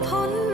upon me.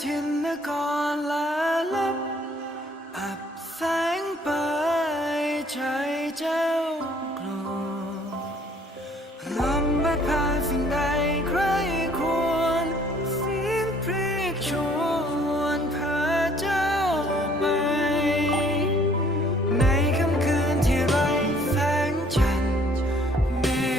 ทินนกรละลับอับแสงไปใจเจ้า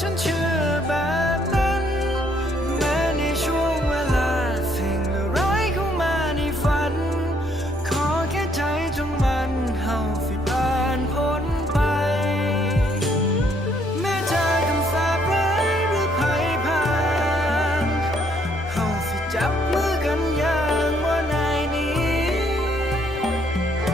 Chân